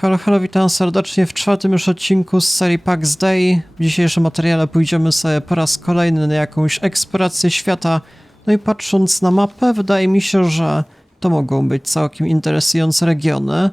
Halo, halo, witam serdecznie w czwartym już odcinku z serii Pax Day. W dzisiejszym materiale pójdziemy sobie po raz kolejny na jakąś eksplorację świata. No i patrząc na mapę, wydaje mi się, że to mogą być całkiem interesujące regiony.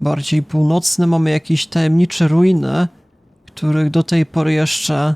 Bardziej północne mamy jakieś tajemnicze ruiny, których do tej pory jeszcze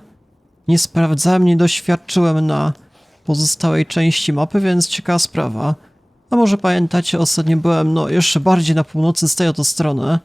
nie sprawdzałem, nie doświadczyłem na pozostałej części mapy, więc ciekawa sprawa. A może pamiętacie, ostatnio byłem no jeszcze bardziej na północy z tej oto strony,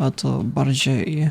a to bardziej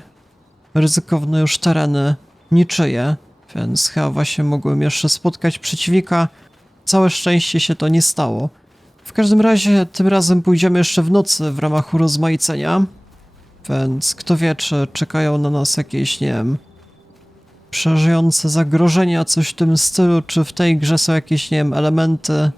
ryzykowne już tereny niczyje, więc chyba właśnie mogłem jeszcze spotkać przeciwnika. Całe szczęście się to nie stało. W każdym razie tym razem pójdziemy jeszcze w nocy w ramach urozmaicenia, więc kto wie, czy czekają na nas jakieś, nie wiem, przeżyjące zagrożenia, coś w tym stylu, czy w tej grze są jakieś, nie wiem, elementy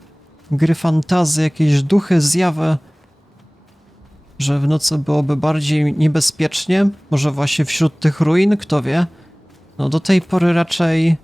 gry fantazy, jakieś duchy, zjawy, że w nocy byłoby bardziej niebezpiecznie, może właśnie wśród tych ruin, kto wie. No do tej pory raczej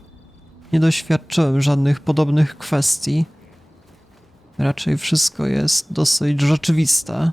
nie doświadczyłem żadnych podobnych kwestii. Raczej wszystko jest dosyć rzeczywiste.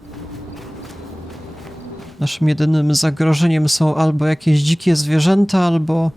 Naszym jedynym zagrożeniem są albo jakieś dzikie zwierzęta, albo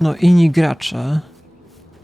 no inni gracze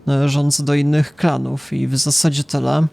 należący do innych klanów i w zasadzie tyle.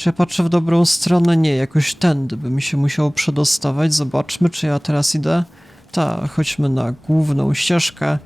Czy ja patrzę w dobrą stronę? Nie, jakoś tędy by mi się musiało przedostawać. Zobaczmy, czy ja teraz idę. Tak, chodźmy na główną ścieżkę.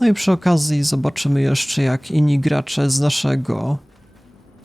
No i przy okazji zobaczymy jeszcze, jak inni gracze z naszego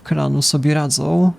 klanu sobie radzą.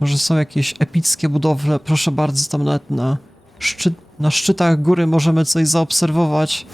Może są jakieś epickie budowle, proszę bardzo, tam nawet na, na szczytach góry możemy coś zaobserwować.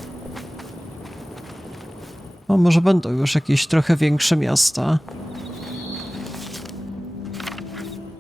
O, może będą już jakieś trochę większe miasta.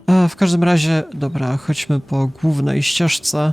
A, w każdym razie, dobra, chodźmy po głównej ścieżce.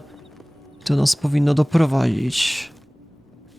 To nas powinno doprowadzić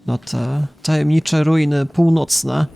na te tajemnicze ruiny północne.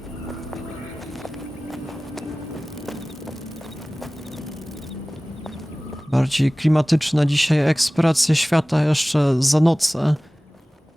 Bardziej klimatyczna dzisiaj eksploracja świata jeszcze za noce.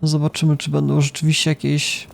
Zobaczymy, czy będą rzeczywiście jakieś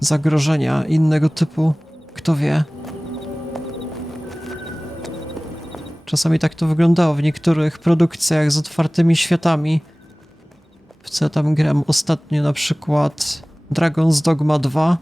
zagrożenia innego typu. Kto wie? Czasami tak to wyglądało w niektórych produkcjach z otwartymi światami. W co tam gram ostatnio na przykład Dragon's Dogma 2.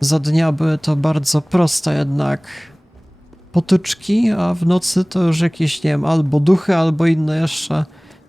Za dnia były to bardzo proste jednak potyczki, a w nocy to już jakieś, nie wiem, albo duchy, albo inne jeszcze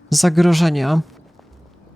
zagrożenia.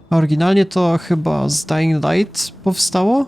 Oryginalnie to chyba z Dying Light powstało?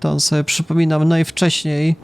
To sobie przypominam najwcześniej.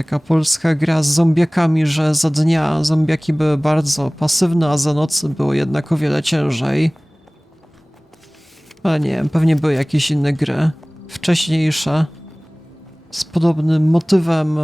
Taka polska gra z zombiakami, że za dnia zombiaki były bardzo pasywne, a za nocy było jednak o wiele ciężej. Ale nie wiem, pewnie były jakieś inne gry. Wcześniejsze. Z podobnym motywem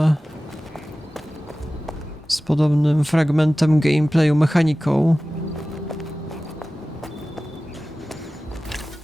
z podobnym fragmentem gameplayu, mechaniką.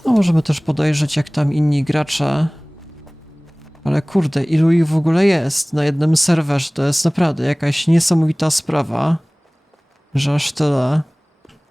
No, możemy też podejrzeć, jak tam inni gracze. Ale kurde, ilu ich w ogóle jest na jednym serwerze? To jest naprawdę jakaś niesamowita sprawa, że aż tyle.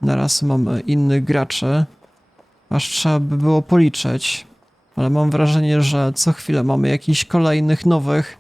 Naraz mamy innych graczy. Aż trzeba by było policzyć. Ale mam wrażenie, że co chwilę mamy jakichś kolejnych nowych.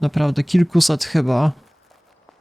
Naprawdę kilkuset chyba.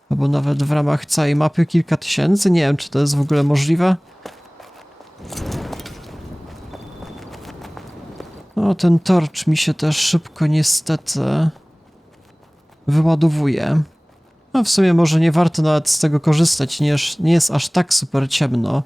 Albo nawet w ramach całej mapy kilka tysięcy. Nie wiem, czy to jest w ogóle możliwe. O, ten torcz mi się też szybko niestety wyładowuje. No w sumie może nie warto nawet z tego korzystać, nie, nie jest aż tak super ciemno.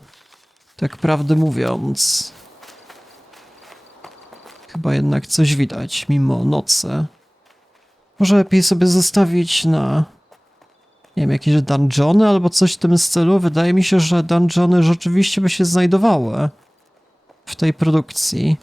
Tak prawdę mówiąc. Chyba jednak coś widać mimo nocy. Może lepiej sobie zostawić na nie wiem, jakieś dungeony albo coś w tym stylu. Wydaje mi się, że dungeony rzeczywiście by się znajdowały w tej produkcji.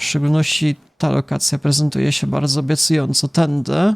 W szczególności ta lokacja prezentuje się bardzo obiecująco tędy,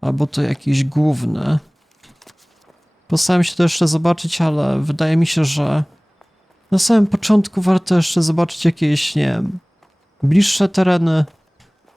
albo to jakiś główny. Postaram się to jeszcze zobaczyć, ale wydaje mi się, że na samym początku warto jeszcze zobaczyć jakieś, nie wiem, bliższe tereny.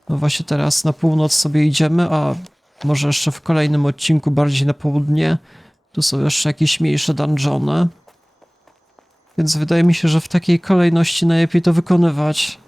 No właśnie teraz na północ sobie idziemy, a może jeszcze w kolejnym odcinku bardziej na południe. Tu są jeszcze jakieś mniejsze dungeony. Więc wydaje mi się, że w takiej kolejności najlepiej to wykonywać.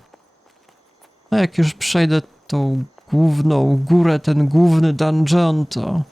A jak już przejdę tą główną górę, ten główny dungeon, to...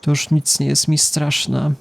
To już nic nie jest mi straszne.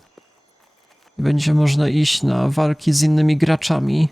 I będzie można iść na walki z innymi graczami.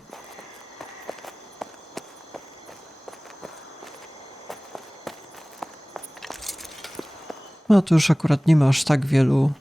No tu już akurat nie ma aż tak wielu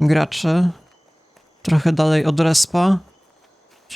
graczy. Trochę dalej od respa.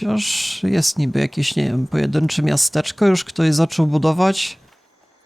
Chociaż jest niby jakieś, nie wiem, pojedyncze miasteczko. Już ktoś zaczął budować.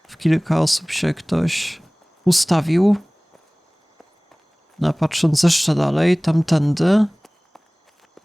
W kilka osób się ktoś ustawił. No, patrząc jeszcze dalej, tamtędy,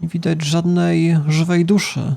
nie widać żadnej żywej duszy.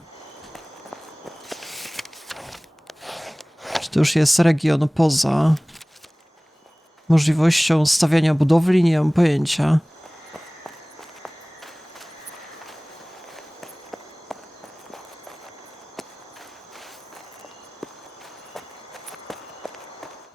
Czy to już jest region poza możliwością stawiania budowli? Nie mam pojęcia.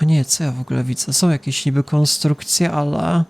A co ja w ogóle widzę? Są jakieś niby konstrukcje, ale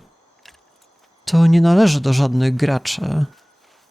to nie należy do żadnych graczy.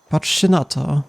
Patrzcie na to.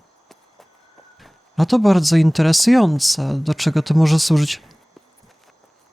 A to bardzo interesujące. Do czego to może służyć?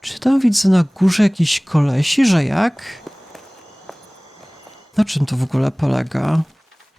Czy tam widzę na górze jakiś kolesi, że jak? Na czym to w ogóle polega?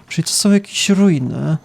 Czyli to są jakieś ruiny.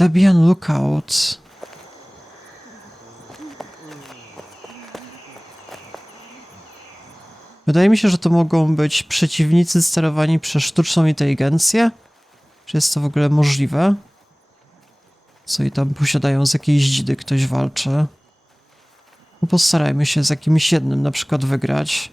Zabijan Lookout. Wydaje mi się, że to mogą być przeciwnicy sterowani przez sztuczną inteligencję. Czy jest to w ogóle możliwe? Co i tam posiadają z jakiejś dzidy ktoś walczy. No postarajmy się z jakimś jednym na przykład wygrać.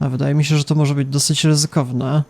A wydaje mi się, że to może być dosyć ryzykowne.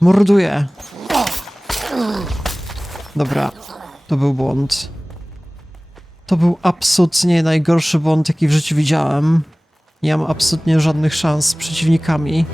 Morduję! Dobra, to był błąd. To był absolutnie najgorszy błąd, jaki w życiu widziałem. Nie mam absolutnie żadnych szans z przeciwnikami.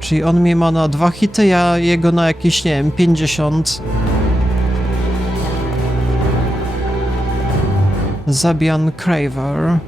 Czyli on mnie ma na dwa hity, ja jego na jakieś, nie wiem, 50. Zabian Craver.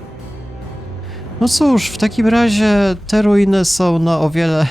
No cóż, w takim razie te ruiny są na o wiele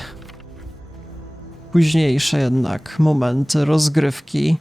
późniejsze jednak momenty rozgrywki.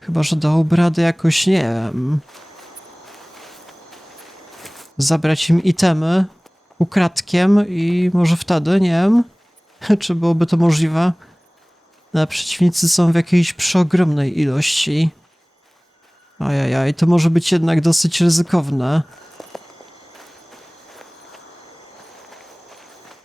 Chyba, że dałoby radę jakoś, nie wiem, zabrać im itemy ukradkiem i może wtedy, nie wiem, czy byłoby to możliwe. Ale przeciwnicy są w jakiejś przeogromnej ilości. Ajajaj, to może być jednak dosyć ryzykowne.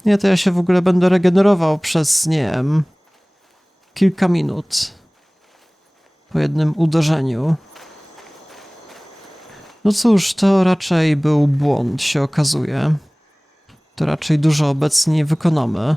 Nie, to ja się w ogóle będę regenerował przez, nie wiem, kilka minut. Po jednym uderzeniu. No cóż, to raczej był błąd, się okazuje. To raczej dużo obecnie nie wykonamy.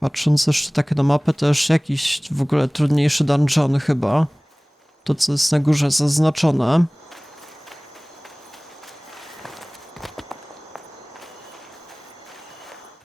Patrząc jeszcze tak na mapę, już jakiś w ogóle trudniejszy dungeon chyba. To, co jest na górze zaznaczone.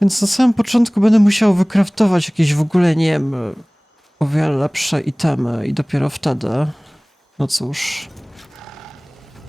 Więc na samym początku będę musiał wykraftować jakieś w ogóle, nie wiem, o wiele lepsze itemy i dopiero wtedy... No cóż...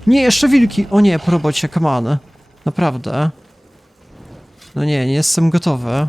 Nie, jeszcze wilki! O nie, po robocie, come on. Naprawdę. No nie, nie jestem gotowy.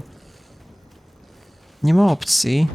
Nie ma opcji.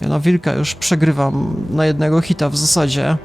Ja na wilka już przegrywam na jednego hita w zasadzie.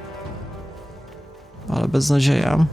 Ale bez nadzieja.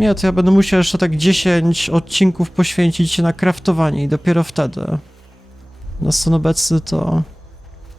Nie, to ja będę musiał jeszcze tak 10 odcinków poświęcić na kraftowanie i dopiero wtedy. Na stan obecny to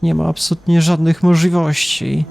nie ma absolutnie żadnych możliwości.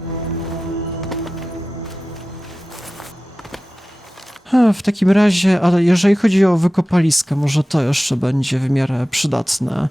W takim razie, ale jeżeli chodzi o wykopaliska, może to jeszcze będzie w miarę przydatne.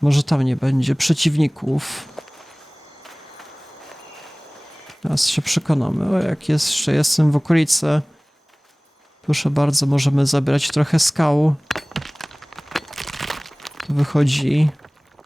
Może tam nie będzie przeciwników. Teraz się przekonamy. O, jak jeszcze jestem w okolicy. Proszę bardzo, możemy zabrać trochę skał. To wychodzi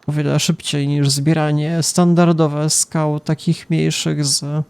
o wiele szybciej niż zbieranie standardowe skał takich mniejszych z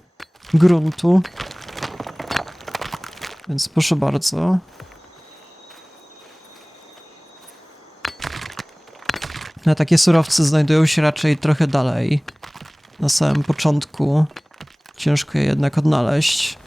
gruntu. Więc proszę bardzo. Na takie surowce znajdują się raczej trochę dalej na samym początku. Ciężko je jednak odnaleźć.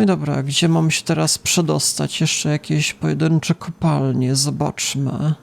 No i dobra, gdzie mam się teraz przedostać? Jeszcze jakieś pojedyncze kopalnie, zobaczmy.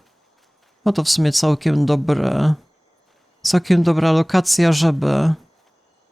No to w sumie całkiem dobre. Całkiem dobra lokacja, żeby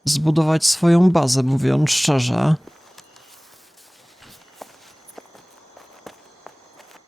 zbudować swoją bazę, mówiąc szczerze.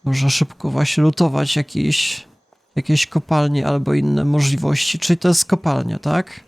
Może szybko właśnie lutować jakieś, jakieś kopalnie albo inne możliwości. Czyli to jest kopalnia, tak?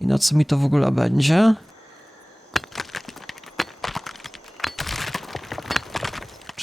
I na co mi to w ogóle będzie?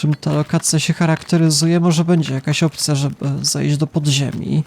Czym ta lokacja się charakteryzuje? Może będzie jakaś opcja, żeby zejść do podziemi.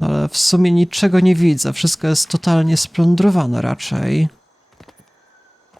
Ale w sumie niczego nie widzę. Wszystko jest totalnie splądrowane raczej.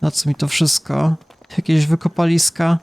Na co mi to wszystko? Jakieś wykopaliska?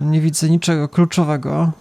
Nie widzę niczego kluczowego.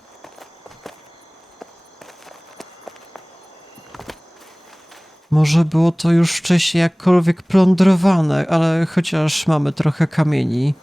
Może było to już wcześniej jakkolwiek plądrowane, ale chociaż mamy trochę kamieni.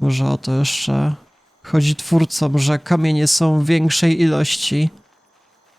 Może o to jeszcze chodzi twórcom, że kamienie są w większej ilości.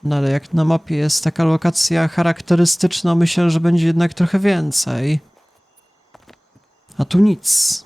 No ale jak na mapie jest taka lokacja charakterystyczna, myślę, że będzie jednak trochę więcej. A tu nic.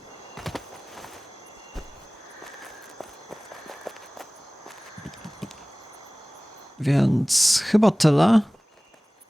Więc chyba tyle.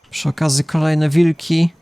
Przy okazji kolejne wilki.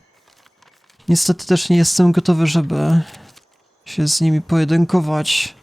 Niestety też nie jestem gotowy, żeby się z nimi pojedynkować.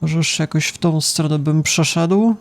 Może już jakoś w tą stronę bym przeszedł?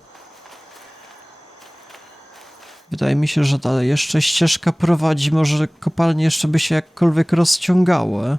Wydaje mi się, że dalej jeszcze ścieżka prowadzi. Może kopalnie jeszcze by się jakkolwiek rozciągały.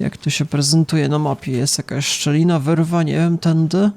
Jak to się prezentuje na mapie? Jest jakaś szczelina, wyrwa, nie wiem, tędy?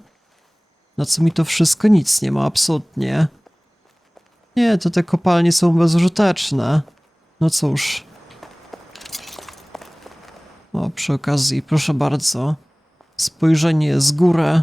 Na co mi to wszystko? Nic nie ma, absolutnie. Nie, to te kopalnie są bezużyteczne. No cóż. O, przy okazji, proszę bardzo. Spojrzenie z góry.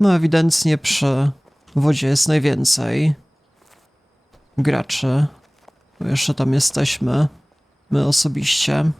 No, ewidentnie przy wodzie jest najwięcej graczy. Jeszcze tam jesteśmy. My osobiście.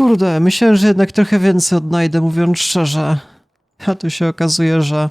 Kurde, myślałem, że jednak trochę więcej odnajdę, mówiąc szczerze. A tu się okazuje, że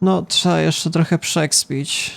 no, trzeba jeszcze trochę przeekspić.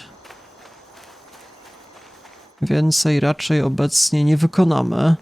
Więcej raczej obecnie nie wykonamy.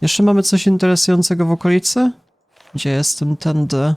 Jeszcze mamy coś interesującego w okolicy? Gdzie jestem? Tędy.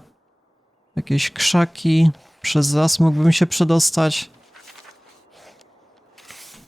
Jakieś krzaki. Przez las mógłbym się przedostać.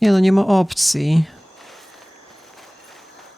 Nie no, nie ma opcji.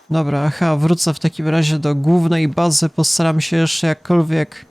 Dobra, aha, wrócę w takim razie do głównej bazy. Postaram się jeszcze jakkolwiek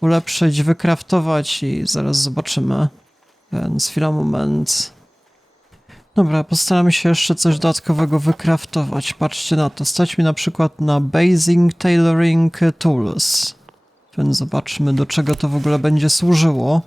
ulepszyć, wykraftować i zaraz zobaczymy. Więc chwila, moment. Dobra, postaram się jeszcze coś dodatkowego wykraftować. Patrzcie na to. Stać mi na przykład na Basing Tailoring Tools. Więc zobaczmy, do czego to w ogóle będzie służyło.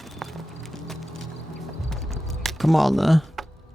Komany.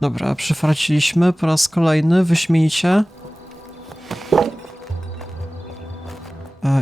Dobra, przyfarciliśmy po raz kolejny, wyśmienicie.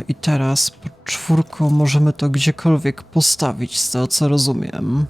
I teraz pod czwórką możemy to gdziekolwiek postawić, z tego co rozumiem.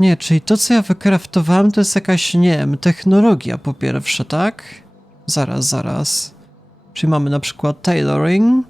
Nie, czyli to co ja wykraftowałem to jest jakaś, nie wiem, technologia po pierwsze, tak? Zaraz, zaraz. Czyli mamy na przykład tailoring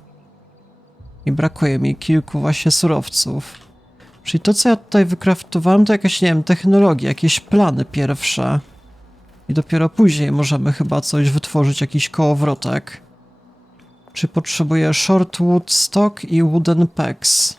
i brakuje mi kilku właśnie surowców. Czyli to co ja tutaj wykraftowałem to jakaś, nie wiem, technologia, jakieś plany pierwsze. I dopiero później możemy chyba coś wytworzyć, jakiś kołowrotek. Czy potrzebuję shortwood stock i wooden pegs?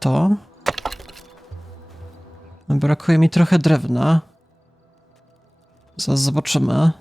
To? Brakuje mi trochę drewna. Zaraz zobaczymy.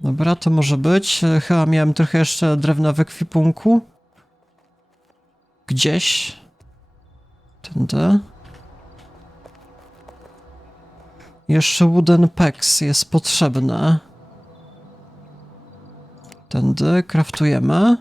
Dobra, to może być. Chyba miałem trochę jeszcze drewna w ekwipunku. Gdzieś. Tędy. Jeszcze wooden pegs jest potrzebne. Tędy kraftujemy.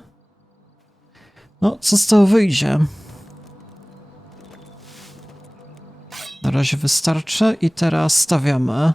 No, co z tego wyjdzie? Na razie wystarczy i teraz stawiamy.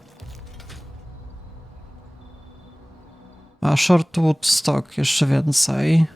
A shortwood stock jeszcze więcej.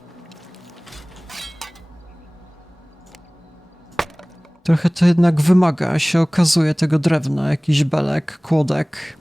Trochę to jednak wymaga, się okazuje tego drewna, jakiś belek, kłodek.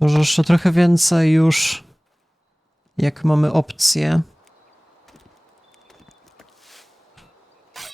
Może jeszcze trochę więcej już, jak mamy opcję.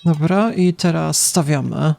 Dobra, i teraz stawiamy.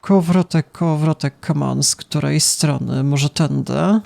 Kołowrotek, come on, z której strony? Może tędy?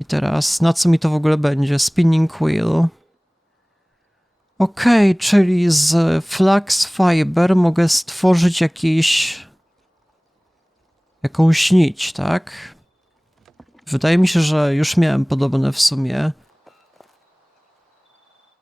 I teraz, na co mi to w ogóle będzie? Spinning wheel. Okej, czyli z flax fiber mogę stworzyć jakiś... jakąś nić, tak? Wydaje mi się, że już miałem podobne w sumie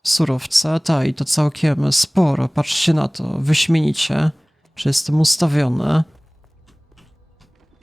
surowce. Tak, i to całkiem sporo. Patrzcie na to, wyśmienicie. Czy jestem ustawiony?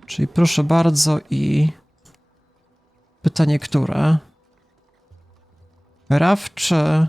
Czyli proszę bardzo i... Pytanie, które? RAF czy...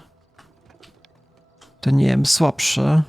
Nie wiem, słabszy?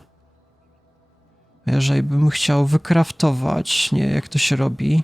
Jeżeli bym chciał wykraftować, nie, jak to się robi.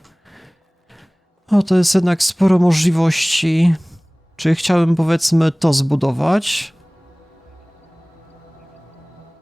O, to jest jednak sporo możliwości. Czy chciałem, powiedzmy, to zbudować?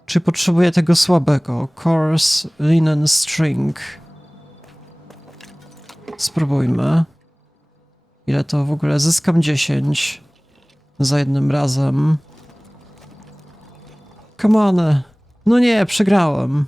Czy potrzebuję tego słabego? Coarse linen string. Spróbujmy. Ile to w ogóle? Zyskam 10 za jednym razem. Come on. No nie, przegrałem.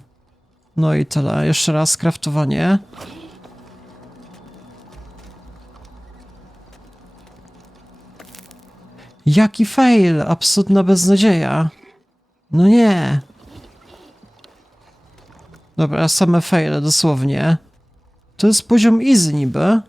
No i tyle. Jeszcze raz kraftowanie. Jaki fail! Absolutna beznadzieja. No nie. Dobra, same faile dosłownie. To jest poziom easy niby.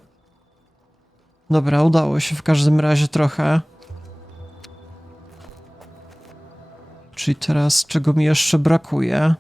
Dobra, udało się w każdym razie trochę. Czyli teraz czego mi jeszcze brakuje?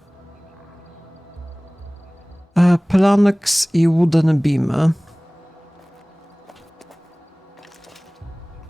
E, Planks i Wooden Beam.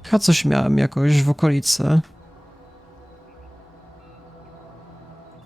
Chyba coś miałem jakoś w okolicy.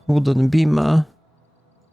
Wooden Beam.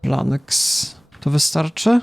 Planks. To wystarczy?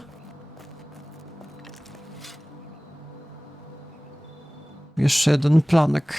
Jeszcze jeden planek.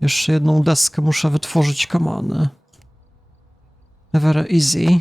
Jeszcze jedną deskę muszę wytworzyć kamany. Very easy.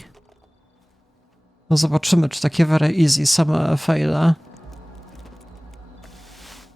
No zobaczymy, czy takie very easy same faile.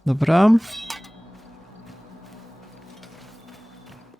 Dobra.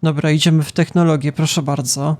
Dobra, idziemy w technologię, proszę bardzo.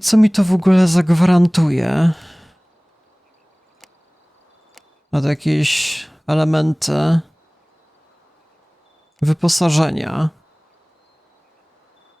Co mi to w ogóle zagwarantuje? Od jakieś elementy wyposażenia.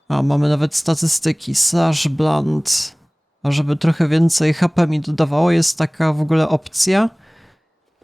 A, mamy nawet statystyki. Slash blunt. A żeby trochę więcej HP mi dodawało, jest taka w ogóle opcja?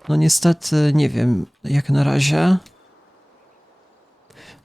No niestety, nie wiem, jak na razie.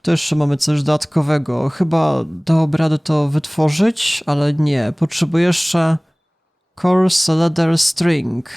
Jeszcze mamy coś dodatkowego. Chyba dałoby radę to wytworzyć, ale nie. Potrzebuję jeszcze coarse leather string.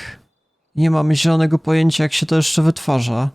Nie mam zielonego pojęcia, jak się to jeszcze wytwarza.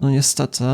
No niestety.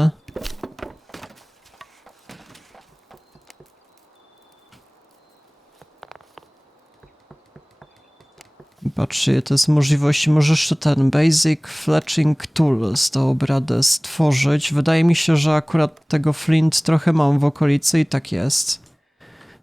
Patrzcie, to jest możliwość, może jeszcze ten Basic Fletching Tool dałoby radę stworzyć. Wydaje mi się, że akurat tego flint trochę mam w okolicy i tak jest.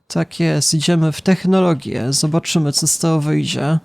Tak jest, idziemy w technologię, zobaczymy co z tego wyjdzie.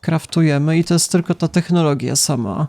Kraftujemy i to jest tylko ta technologia sama.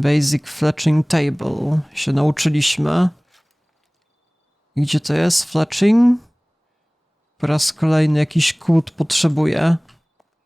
Basic Fletching Table się nauczyliśmy. Gdzie to jest? Fletching? Po raz kolejny jakiś kłód potrzebuję.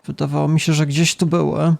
Wydawało mi się, że gdzieś tu były.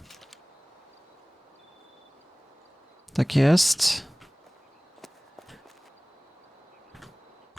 Tak jest.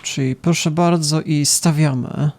Czyli proszę bardzo i stawiamy.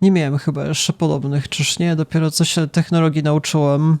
Nie miałem chyba jeszcze podobnych, czyż nie? Dopiero co się technologii nauczyłem.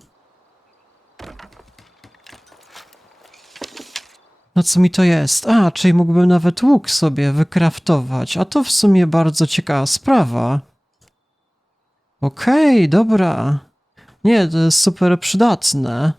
No co mi to jest? A, czyli mógłbym nawet łuk sobie wykraftować, a to w sumie bardzo ciekawa sprawa. Okej, dobra. Nie, to jest super przydatne.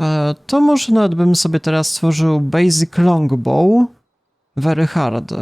E, to może nawet bym sobie teraz stworzył Basic Longbow. Very hard.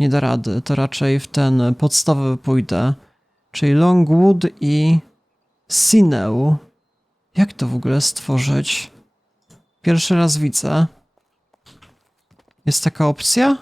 Nie da rady, to raczej w ten podstawowy pójdę. Czyli Longwood i Sinew. Jak to w ogóle stworzyć? Pierwszy raz widzę. Jest taka opcja?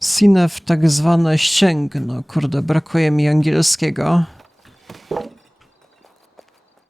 Sinew tak zwane ścięgno. Kurde, brakuje mi angielskiego.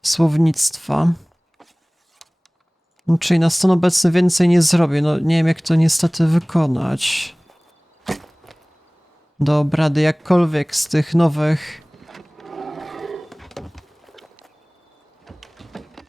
Słownictwa. No, Czyli na stan obecny więcej nie zrobię. No nie wiem jak to niestety wykonać. Dobra, to jakkolwiek z tych nowych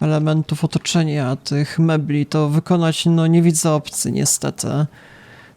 elementów otoczenia, tych mebli, to wykonać no nie widzę opcji niestety.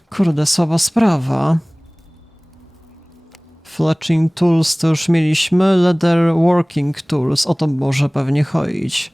Kurde, słaba sprawa. Fletching Tools to już mieliśmy, Leather Working Tools, o to może pewnie chodzić.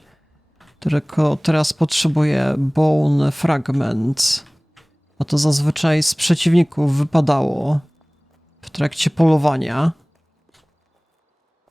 Tylko teraz potrzebuję Bone Fragment. A to zazwyczaj z przeciwników wypadało w trakcie polowania.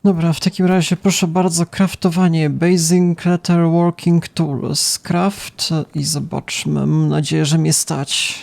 Dobra, w takim razie proszę bardzo, craftowanie Basic Letter Working Tools. Craft i zobaczmy. Mam nadzieję, że mnie stać.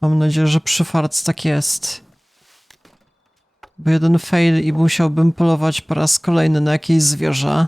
Mam nadzieję, że przy farc tak jest. Bo jeden fail i musiałbym polować po raz kolejny na jakieś zwierzę.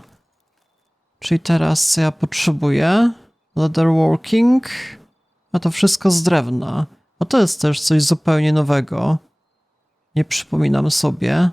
Czyli teraz co ja potrzebuję? Leatherworking. A to wszystko z drewna. A to jest też coś zupełnie nowego. Nie przypominam sobie.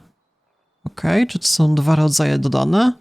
Ok, czy to są dwa rodzaje dodane?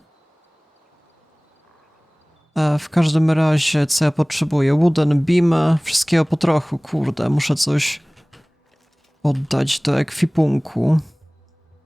E, w każdym razie, co ja potrzebuję? Wooden beam, wszystkiego po trochu, kurde, muszę coś oddać do ekwipunku.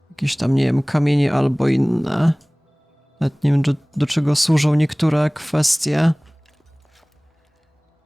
Jakieś tam, nie wiem, kamienie albo inne. Nawet nie wiem, do, do czego służą niektóre kwestie.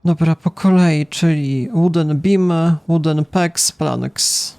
Dobra, po kolei, czyli wooden beam, wooden pegs, planks.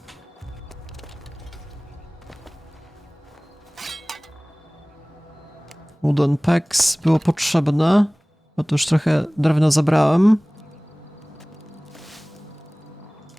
Wooden pegs było potrzebne. Bo to już trochę drewna zabrałem.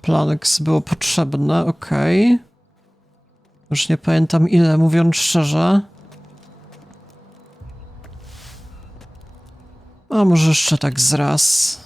Planks było potrzebne, okej. Już nie pamiętam ile, mówiąc szczerze. A może jeszcze tak z raz.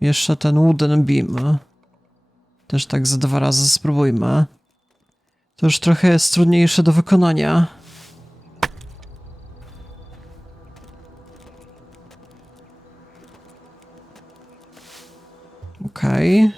Jeszcze ten wooden beam. Też tak za dwa razy spróbujmy. To już trochę jest trudniejsze do wykonania. Okej.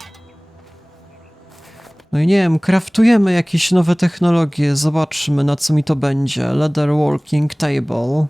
No i nie wiem, kraftujemy jakieś nowe technologie, zobaczmy na co mi to będzie. Leather Working Table.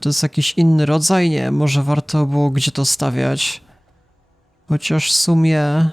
To jest jakiś inny rodzaj, nie może warto było gdzie to stawiać. Chociaż w sumie...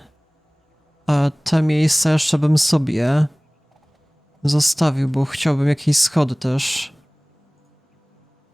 A te miejsca jeszcze bym sobie zostawił, bo chciałbym jakieś schody też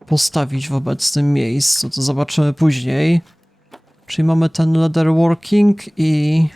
postawić w obecnym miejscu. To zobaczymy później. Czyli mamy ten leatherworking i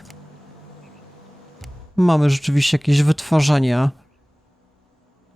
mamy rzeczywiście jakieś wytwarzania.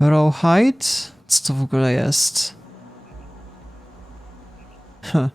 Rawhide? Co to w ogóle jest? Heh.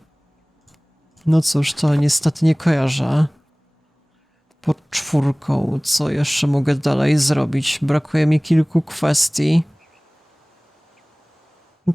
No cóż, to niestety nie kojarzę. Pod czwórką, co jeszcze mogę dalej zrobić? Brakuje mi kilku kwestii.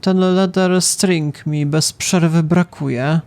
Ten leather string mi bez przerwy brakuje.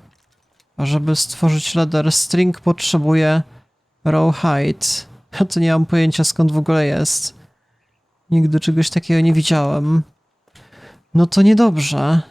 A żeby stworzyć leather string potrzebuję rawhide. A to nie mam pojęcia skąd w ogóle jest. Nigdy czegoś takiego nie widziałem. No to niedobrze.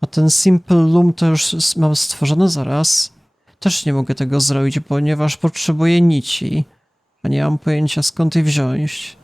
A ten simple loom to już mam stworzone zaraz. Też nie mogę tego zrobić, ponieważ potrzebuję nici. A nie mam pojęcia skąd je wziąć.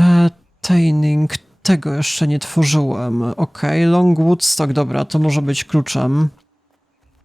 E, Taining, tego jeszcze nie tworzyłem. Okej, long woodstock, dobra, to może być kluczem.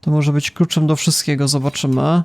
To może być kluczem do wszystkiego, zobaczymy.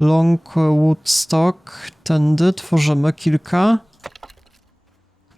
Long woodstock, tędy tworzymy kilka.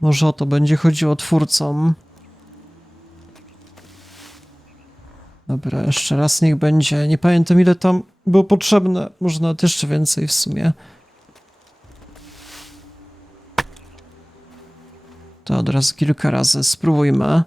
Może o to będzie chodziło twórcom. Dobra, jeszcze raz niech będzie. Nie pamiętam ile tam było potrzebne. Może nawet jeszcze więcej w sumie. To od razu kilka razy spróbujmy.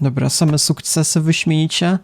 Dobra, same sukcesy wyśmienicie.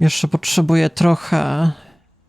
Jeszcze potrzebuję trochę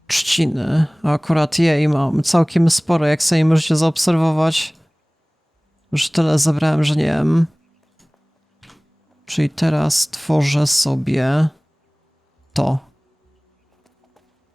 trzciny. Akurat jej mam całkiem sporo, jak sobie możecie zaobserwować. Już tyle zebrałem, że nie wiem. Czyli teraz tworzę sobie to.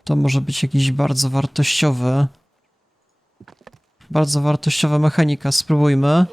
To może być jakiś bardzo wartościowy. Bardzo wartościowa mechanika, spróbujmy.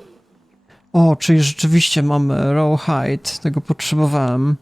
O, czyli rzeczywiście mamy rawhide, tego potrzebowałem.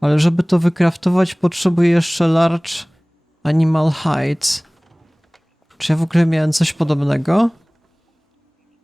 Ale żeby to wykraftować, potrzebuję jeszcze large animal hide. Czy ja w ogóle miałem coś podobnego?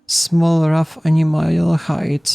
Small rough animal hide.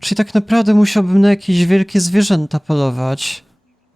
Czyli tak naprawdę musiałbym na jakieś wielkie zwierzęta polować.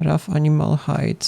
Rough animal hide.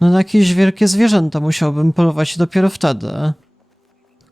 No na jakieś wielkie zwierzęta musiałbym polować dopiero wtedy.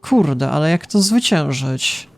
Kurde, ale jak to zwyciężyć?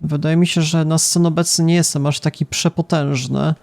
Wydaje mi się, że na scenie obecny nie jestem aż taki przepotężny.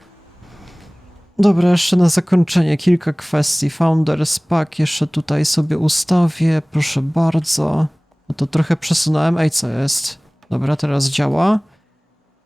Dobra, jeszcze na zakończenie kilka kwestii. Founders Pack jeszcze tutaj sobie ustawię, proszę bardzo. No to trochę przesunąłem. Ej, co jest? Dobra, teraz działa.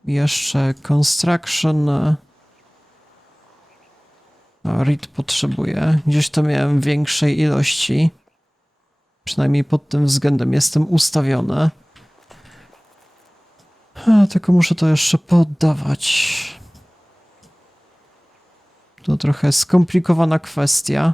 Jeszcze Construction. A, read potrzebuję. Gdzieś to miałem większej ilości. Przynajmniej pod tym względem jestem ustawiony. A, tylko muszę to jeszcze poddawać. To trochę skomplikowana kwestia.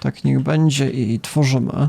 Tak niech będzie i tworzymy.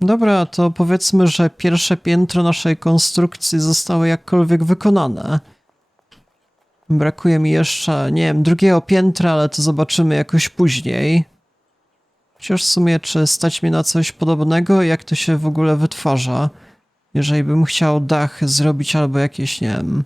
Dobra, to powiedzmy, że pierwsze piętro naszej konstrukcji zostało jakkolwiek wykonane. Brakuje mi jeszcze, nie wiem, drugiego piętra, ale to zobaczymy jakoś później. Chociaż w sumie, czy stać mnie na coś podobnego, jak to się w ogóle wytwarza? Jeżeli bym chciał dach zrobić albo jakieś, nie wiem...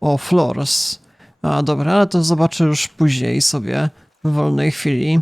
O, floors. A, dobra, ale to zobaczę już później sobie, w wolnej chwili.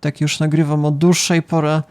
Tak już nagrywam od dłuższej pory.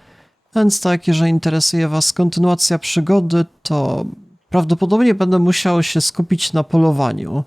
Więc tak, jeżeli interesuje Was kontynuacja przygody, to prawdopodobnie będę musiał się skupić na polowaniu.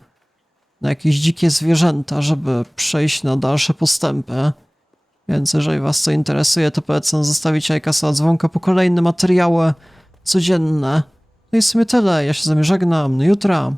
Na jakieś dzikie zwierzęta, żeby przejść na dalsze postępy. Więc jeżeli Was to interesuje, to polecam zostawić jajka z dzwonka po kolejne materiały codzienne. No i w sumie tyle. Ja się z wami żegnam. Do jutra.